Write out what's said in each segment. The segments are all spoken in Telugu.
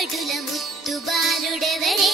మువ్వడుల ముత్తు బాలుడెవరే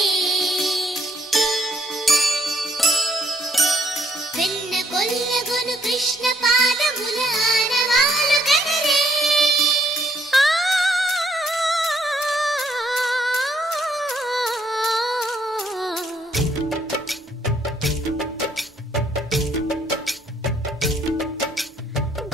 వెన్న కొల్లగొను కృష్ణ పాదముల ఆనవాలు కనరే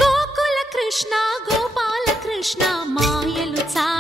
గోకుల కృష్ణ గోపాల కృష్ణ మాయలు చాలయ్యా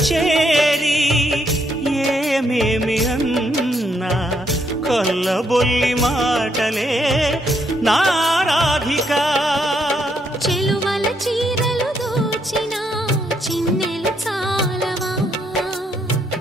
చేరి ఏమేమి అన్నా కొల్లబొల్లి మాటలే నారాధిక. చెలువల చీరలు దోచిన చిన్నెలు చాలవా?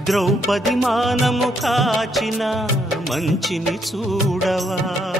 ద్రౌపది మానము కాచిన మంచిని చూడవా?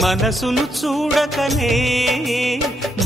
మనసును చూడకనే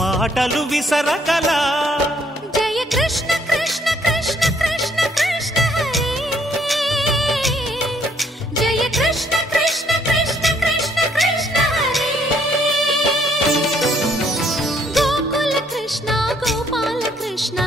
మాటలు విసరకలా జయ కృష్ణ కృష్ణ కృష్ణ కృష్ణ కృష్ణ హరే జయ కృష్ణ కృష్ణ కృష్ణ కృష్ణ కృష్ణ హరే గోకుల కృష్ణ గోపాల కృష్ణ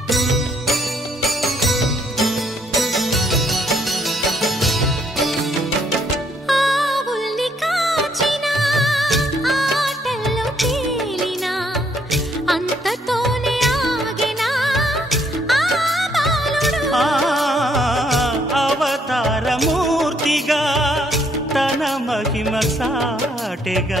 సాటెగా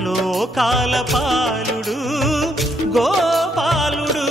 లోకాల పాలుడు గోపాలుడు.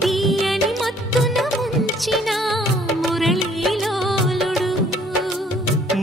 తీయని మత్తున ముంచిన మురళీలోలుడు.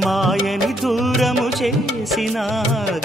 మాయని దూరము చేసిన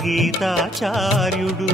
గీతాచార్యుడు.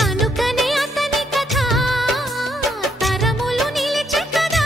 కనుకనే అతని కథ తరములు నిలిచే కదా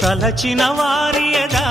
తలచిన వారియదా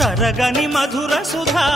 తరగని మధుర సుధా.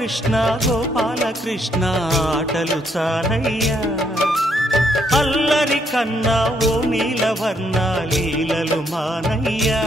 కృష్ణ గోపాల కృష్ణ ఆటలు చాలయ్యా. అల్లరి కన్నా ఓ నీలవర్ణ లీలలు మానయ్యా.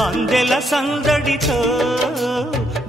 అందెల సందడితో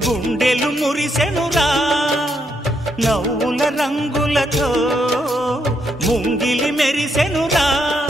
గుండెలు మురిసెనురా. నవ్వుల రంగులతో ముంగిలి మెరిసెనురా.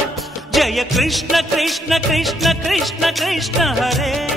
జయ కృష్ణ కృష్ణ కృష్ణ కృష్ణ కృష్ణ హరే.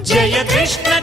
జయ కృష్ణ